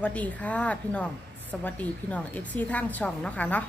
วัสดีค่ะพี่น้อง สวัสดีพี่น้องเอฟซีทางช่องเนาะค่ะเนาะ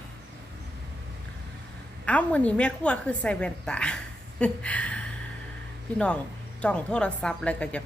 เอามือนี้แม่ครัวคือใส่แว่นตา พี่น้องจ้องโทรศัพท์อะไรก็จะ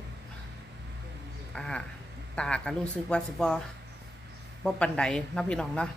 อ่า ตาก็รู้สึกว่าสิบอบ่ปันใดเนาะพี่น้องเนาะ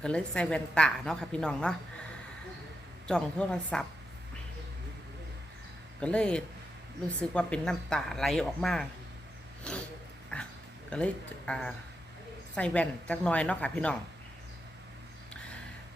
ก็เลยใส่แว่นตาเนาะค่ะพี่น้องเนาะ จ้องโทรศัพท์ ก็เลยรู้สึกว่าเป็นน้ำตาไหลออกมาอะ ก็เลยอ่าใส่แว่นจักหน่อยเนาะค่ะพี่น้อง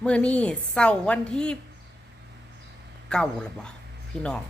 มือนี้เสาร์วันที่เก่าหรือบ่พี่น้อง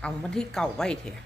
เอาวันที่เก่าไว้เถอะ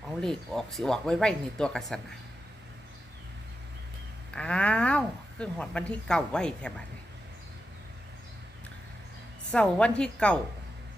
เอาเลขออกสิออกไว้ไว้ในตัวกระสันนะอ้าวเครื่องหอดวันที่เก่าไว้แถบัดนี้เสาร์วันที่เก่า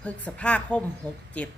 พฤษภาคมหกเจ็ด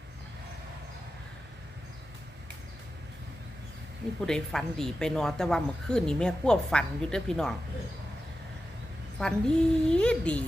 นี่ผู้ใดฝันดีไปนอนแต่ว่าเมื่อคืนนี้แม่ขั้วฝันอยู่เด้อพี่น้องฝันดีดี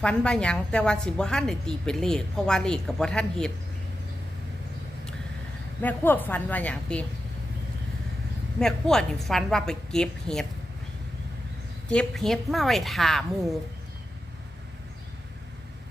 ฝันบาหยังแต่ว่าสิบ่ท่านได้ตีเป็นเลข เพราะว่าเลขกับบ่ท่านเฮ็ดแม่ขั้วฝันว่าอย่างตีแม่ขั้วนี่ฝันว่าไปเก็บเห็ดเก็บเห็ดมาไว้ถาหมู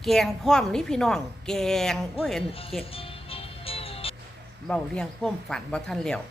แกงพร้อมนี่พี่น้อง แกงโอ้ยอันเก็บ เบาเลี้ยงพ่วมฝันบ่ท่านแล้ว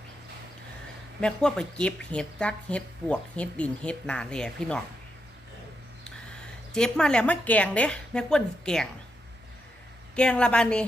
แม่ขั้วไปเก็บเห็ดจักเห็ดปวกเห็ดดินเห็ดนาแหล่พี่น้องเจ็บมาแล้วมาแกงเด้แม่ขั้วนี่แกง แกงละบานนี้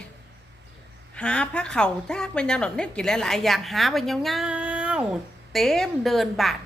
หาผ้าเข่าจากเป็นยังหนอเนี่ยกินหลายๆอย่างหาไปเงาๆเต็มเดินบาน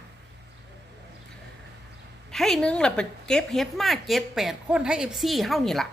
ไทยนึงละไปเก็บเห็ดมาเจ็ดแปดคนไทยเอฟซีเฮ้านี่ละ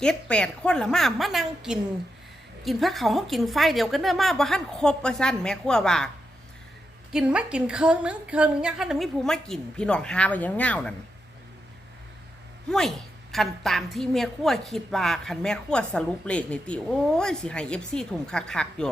เจ็ดแปดคนละมามานั่งกิน กินพระเขาเขากินไฟเดียวกันเนื้อมาบ่หันครบว่าสั้นแม่ครัวว่ากินมากินเคิงนึงเคิงนึงยังคันมีผู้มากิน พี่น้องหาไปยังเงานั่นห่วยคันตามที่แม่ครัวคิดว่าคันแม่ครัวสรุปเลขนี่ติโอ้ยสิให้เอฟซีถุ่มคักๆอยู่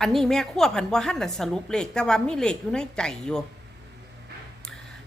อันนี้แม่ครัวพันบ่ทันสรุปเลขแต่ว่ามีเลขอยู่ในใจอยู่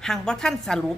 ห่างบ่ท่านสรุป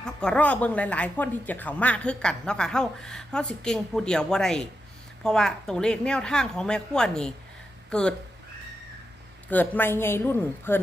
เขาก็รอเบิ่งหลาย ๆ คนที่จะเข้ามาคือกันเนาะค่ะเฮาเฮาสิเก่งผู้เดียวบ่าได้ เพราะว่าตัวเลขแนวทางของแม่ขั้วนี่ เกิด เกิดไม่ไงรุ่นเพิ่น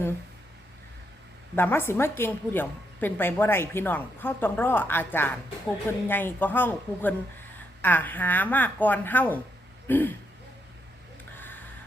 แบบว่าสิมาเก่งผู้เดียวเป็นไปบ่ได้พี่น้องเฮาต้องรออาจารย์ผู้เพิ่นใหญ่ก็เฮาผู้เพิ่นอาหามากก่อนเฮา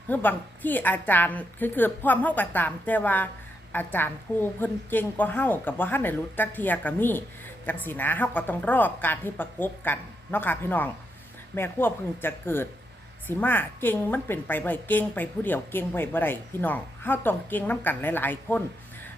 คือบางที่อาจารย์คือคือพร้อมเฮาก็ตาม แต่ว่าอาจารย์ผู้เพิ่นเก่งก็เฮากับว่าท่านได้รู้จักเทียก็มีจังสีนะเฮาก็ต้องรอบการที่ประกบกันเนาะค่ะพี่น้อง แม่ครัวเพิ่งจะเกิดสิมาเก่งมันเป็นไปบ่ได้เก่งไปผู้เดียวเก่งไปบ่ได้พี่น้องเฮาต้องเก่งน้กันหลาย ๆ คน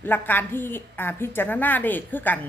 หลักการที่อ่าพิจารณาเด็กคือกัน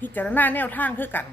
พิจารณาแนวทางคือกัน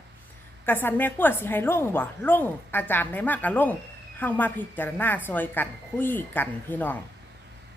กระสันแม่ครัวสิให้ลงบ่ลงอาจารย์ได้มากก็ลงเฮามาพิจารณาซอยกันคุยกันพี่น้อง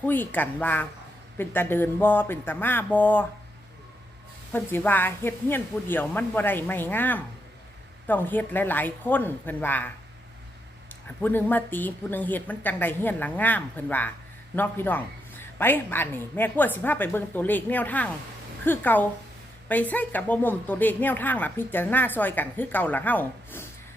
คุยกันว่า เป็นตาเดินบอเป็นตามาบอเพิ่นสิว่าเฮ็ดเฮียนผู้เดียวมันบ่ได้ไม่งาม ต้องเฮ็ดหลาย ๆ คนเพิ่นว่าผู้หนึ่งมาตีผู้หนึ่งเฮ็ดมันจังได้เฮียนหลังงามเพิ่นว่าเนอกพี่น้อง ไปบ้านนี้แม่กลัวสิพาไปเบิ่งตัวเลขแนวทาง คือเก่าไปใส่กับบ่มมตัวเลขแนวทางล่ะพิจารณาซอยกันคือเก่าละเฮา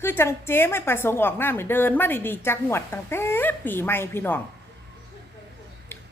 คือจังเจ๊ไม่ประสงค์ออกหน้าไม่เดินมาดีๆจักงวดตั้งแต่ปีใหม่พี่น้อง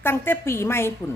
ตั้งแต่ปีใหม่พุ่น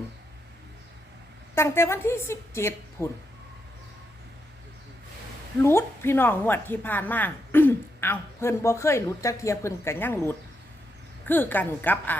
ตั้งแต่วันที่สิบเจ็ดพุ่น รุดพี่น้องงวดที่ผ่านมา เอาเพิ่นบ่เคยรุดจักเทียเพิ่นกันยังรุด คือกันกับอ่า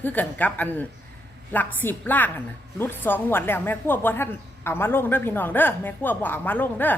คือกันกับอันหลักสิบล่างอันน่ะรุดสองงวดแล้วแม่ครัวบ่ท่านเอามาลงเด้อพี่น้องเด้อแม่ครัวบ่เอามาลงเด้อ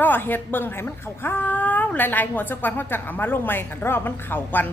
รอเฮ็ดเบิ่งให้มันเข่าวๆหลายๆงวสักวันเขาจังเอามาลงใหม่คันรอมันเข้ากัน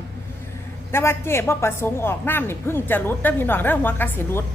แต่ว่าเจ๊บ่ประสงค์ออกน้ำนี่เพิ่งจะรุดเด้อพี่น้องเด้อหัวกระสิรุด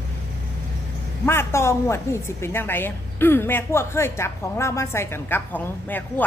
มาต่องวดนี่สิเป็นยังไงแม่ขั้วเคยจับของเล่ามาใส่กันกับของแม่ขั้ว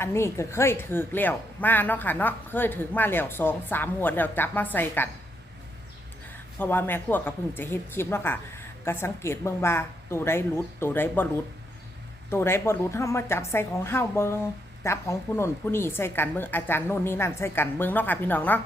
อันนี้ก็เคยถือแล้วมาเนาะค่ะเนาะเคยถือมาแล้วสองสามงวดแล้วจับมาใส่กัน เพราะว่าแม่ขั้วก็เพิ่งจะเฮ็ดคลิปเนาะค่ะก็สังเกตเบิ่งว่าตัวใดรุดตัวใดบ่รุดตัวใดบ่รุดเฮามาจับใส่ของเฮาเบิ่งจับของผู้นนผู้นี่ใส่กันเบิ่งอาจารย์โน่นนี่นั่นใส่กันเบิ่งเนาะค่ะพี่น้องเนาะ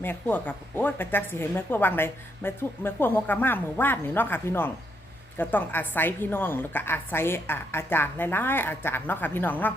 แม่ขั้วกับโอ้ยกระจักสิให้แม่ขั้ววางใดแม่ทุแม่ขั้วหัวกะมาหมือวาดนี่เนาะค่ะพี่น้อง ก็ต้องอาศัยพี่น้องแล้วก็อาศัยอาอาจารย์หลายๆอาจารย์เนาะค่ะพี่น้องเนาะ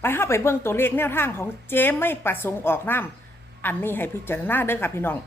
ไปเข้าไปเบิ่งตัวเลขแนวทางของเจ๊ไม่ประสงค์ออกน้ำอันนี้ให้พิจารณาเด้อค่ะพี่น้อง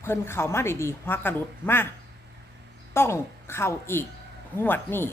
เพิ่นเข้ามาดีๆหัวกระดุดมาต้องเข้าอีกงวดนี้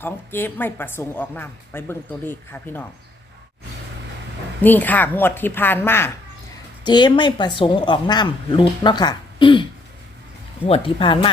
ของเจ๊ไม่ประสงค์ออกน้ำไปเบิ่งตัวเลขค่ะพี่น้อง นี่ค่ะงวดที่ผ่านมาเจ๊ไม่ประสงค์ออกน้ำหลุดเนาะค่ะงวดที่ผ่านมา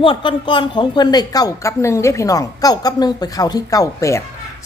งวดก้อนๆของเพิ่นได้เก้ากับหนึ่งเด้พี่น้องเก้ากับหนึ่งไปเข้าที่เก้าแปด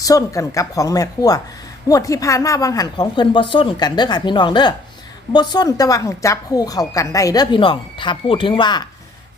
ส้นกันกับของแม่ครัวงวดที่ผ่านมาบางหันของเพิ่นบ่ส้นกันเด้อค่ะพี่น้องเด้อบ่ส้นแต่ว่าหังจับคู่เข้ากันได้เด้อพี่น้อง ถ้าพูดถึงว่า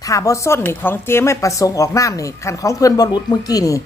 ถ้าบ่ส้นนี่ของเจไม่ประสงค์ออกน้ำนี่คันของเพิ่นบ่หลุดเมื่อกี้นี่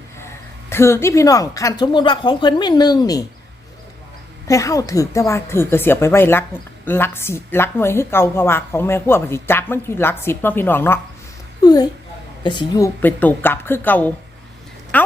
ถือที่พี่น้องคันสมมุติว่าของเพิ่นไม่หนึ่งนี่ให้เฮาถือแต่ว่าถือกระเสียไปไว้ลักลักสิลักหน่วยให้เก่าเพราะว่าของแม่ครัวปฏิจับมันคือลักสิบเนาะพี่น้องเนาะ เอ้ยก็สิอยู่เป็นตัวกลับคือเก่า เอา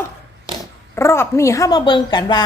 รอบนี้ห้ามาเบิ่งกันว่า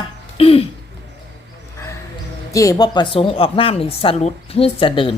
เจว่าประสงค์ออกน้ำนี่สลุดเพื่อจะเดิน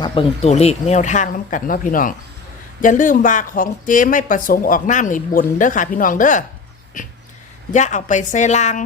มาเบิ่งตัวเลขแนวทางน้ำกันเนาะพี่น้อง อย่าลืมว่าของเจไม่ประสงค์ออกน้ำนี่บนเด้อค่ะพี่น้องเด้อ อย่าเอาไปใส่ลาง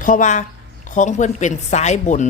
เพราะว่าของเพื่อนเป็นสายบุญ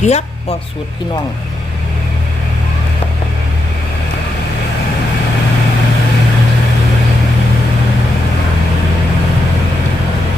เกีย บบอสุดพี่น้อง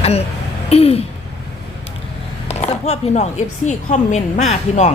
อันเฉพาะพี่น้องเอฟซีคอมเมนต์มาพี่น้อง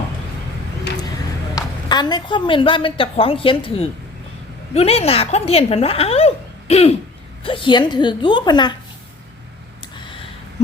อันในคอมเมนต์ว่ามันจะของเขียนถืออยู่ในหนาคอนเทนต์ผันว่าอ้าวเขาเขียนถือยุ่พนะ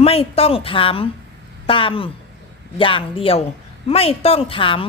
ไม่ต้องถามตามอย่างเดียว ไม่ต้องถาม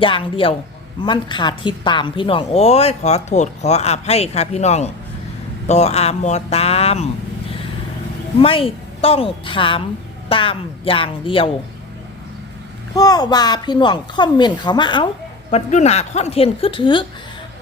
อย่างเดียว มันขาดที่ตามพี่น้อง โอ้ย ขอโทษขออาภัยค่ะพี่น้องต่ออามอตาม ไม่ต้องถามตามอย่างเดียวพ่อว่าพี่น้องคอมเมนต์เขามาเอาปัดอยุหนาคอนเทนต์คือถือ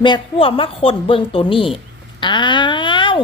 แม่ขั้วมาคนเบิ่งตัวนี้อ้าว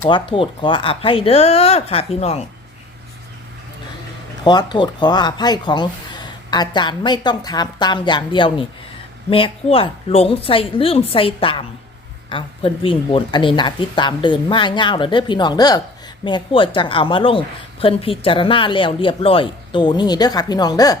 ขอโทษขออภัยเด้อค่ะพี่น้อง ขอโทษขออภัยของอาจารย์ไม่ต้องถามตามอย่างเดียวนี่ แม่ขั้วหลงใส่ลืมใส่ตามเอาเพิ่นวิ่งบนอันนี้นาติดตามเดินมาเง่าวแล้วเด้อพี่น้องเด้อแม่ขั้วจังเอามาลง เพิ่นพิจารณาแล้วเรียบร้อยตัวนี้เด้อค่ะ พี่น้องเด้อ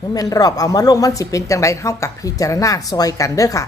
นี่ม่นรอบเอามาลงมันสิเป็นจังไดเท่ากับพิจารณาซอยกันเด้อค่ะ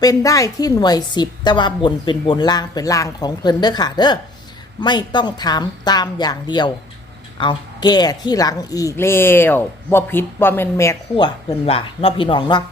เป็นได้ที่หน่วยสิบแต่ว่าบนเป็นบนล่างเป็นล่างของเพิ่นเด้อค่ะ เด้อไม่ต้องถามตามอย่างเดียว เอาแก่ที่หลังอีกแล้วบ่ผิดบ่แม่นแม่ครัวเพิ่นว่าเนาะพี่น้องเนาะ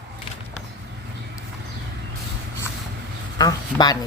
เอาบัดน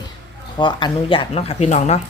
ขออนุญาตเนาะค่ะพี่น้องเนาะ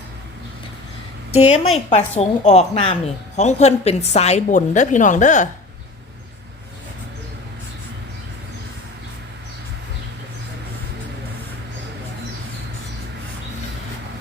เจ๊ไม่ประสงค์ออกนามนี่ ของเพิ่นเป็นสายบนเด้อพี่น้องเด้อ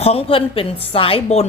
ของเพิ่นเป็นสายบน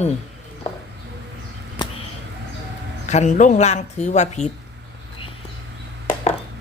คันล่งลางถือว่าผิด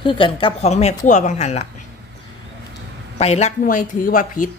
คือกันกับของแม่ครัวบางหันละไปลักหน่วยถือว่าผิด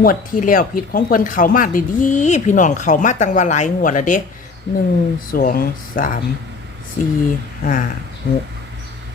งวดที่แล้วผิดของเพิ่นเขามาดีๆพี่น้องเขามาตั้งว่าหลายงวดล้วเด้หนึ่งสองสามสี่ห้าหก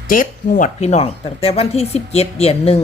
เจ็ดงวดพี่น้องตั้งแต่วันที่สิบเจ็ดเดือนหนึ่ง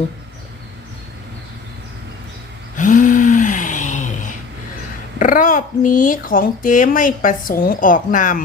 รอบนี้ของเจ๊ไม่ประสงค์ออกนาม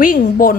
วิ่งบน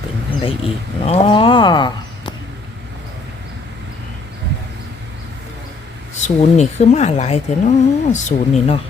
เป็นยังไงอีกเนาะศูนย์นี่คือมาหลายเถอะเนาะศูนย์นี่เนาะ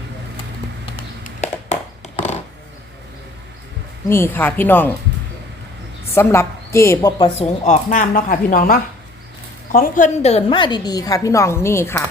นี่ค่ะพี่น้อง สำหรับเจบประสงค์ออกน้ำเนาะค่ะพี่น้องเนาะของเพิ่นเดินมาดีๆ ค่ะพี่น้องนี่ค่ะ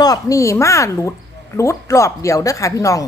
รอบนี้มาหลุดหลุดรอบเดียวเด้อค่ะพี่น้อง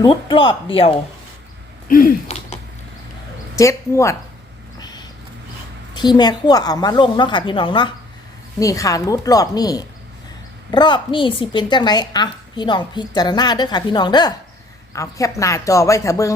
หลุดรอบเดียวเจ็ดงวด ที่แม่ขั้วเอามาลงเนาะค่ะ พี่น้องเนาะนี่ค่ะรุดรอบนี้รอบนี้สิเป็นจังไหนอะพี่น้องพิจารณาเด้อค่ะ พี่น้องเด้อ เอาแคปหน้าจอไว้เถ้าเบิง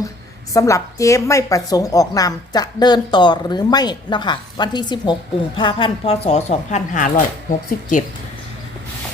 สำหรับเจมไม่ประสงค์ออกนามจะเดินต่อหรือไม่นะค่ะวันที่ 16กุมภาพันธ์พศ2567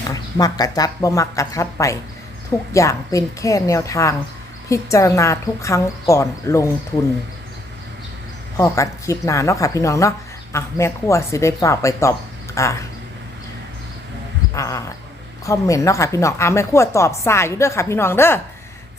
อะมักกะจัดบ่มักกะทัดไป ทุกอย่างเป็นแค่แนวทาง พิจารณาทุกครั้งก่อนลงทุน พอกันคลิปหน้าเนาะค่ะพี่น้องเนาะอะแม่ครัวสิได้ฝากไปตอบอ่าอ่าคอมเมนต์เนาะค่ะพี่น้องอะแม่ครัวตอบสายอยู่เด้อค่ะพี่น้องเด้อ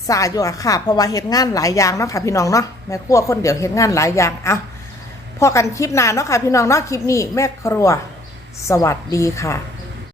สายอยู่อะค่ะ เพราะว่าเฮ็ดงานหลายอย่างเนาะค่ะพี่น้องเนาะแม่ครัวคนเดียวเฮ็ดงานหลายอย่างอะพอกันคลิปหน้าเนาะค่ะพี่น้องเนาะคลิปนี้แม่ครัว สวัสดีค่ะ